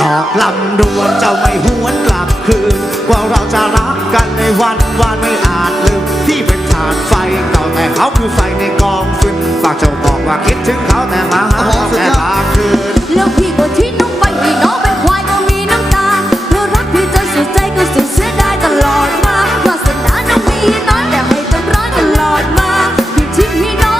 ดอกลำดวนเจ้าไม่หวนกลับคืนกว่าเราจะรักกันในวันวันไม่อาจลืมที่เป็นฐานไฟเก่าแต่เขาคือไฟในกองฟืนฝากเจ้าบอกว่าคิดถึงเขาแต่มาหาแต่ลาคืน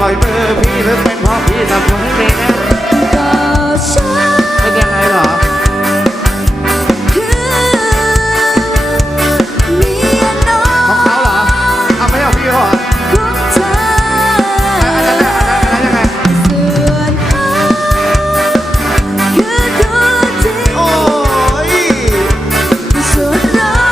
ปเบอร์พี่เลิกเป็นเพราะพี่ทำให้เมนะ